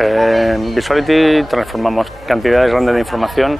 En Visuality transformamos cantidades grandes de información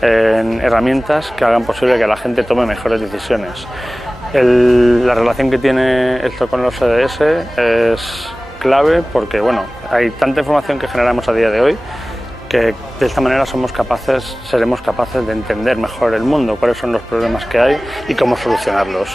en herramientas que hagan posible que la gente tome mejores decisiones. la relación que tiene esto con los ODS es clave porque bueno, hay tanta información que generamos a día de hoy que de esta manera seremos capaces de entender mejor el mundo, cuáles son los problemas que hay y cómo solucionarlos.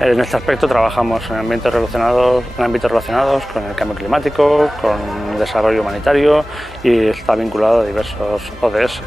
En este aspecto trabajamos en ámbitos relacionados, en ámbitos relacionados con el cambio climático, con el desarrollo humanitario y está vinculado a diversos ODS.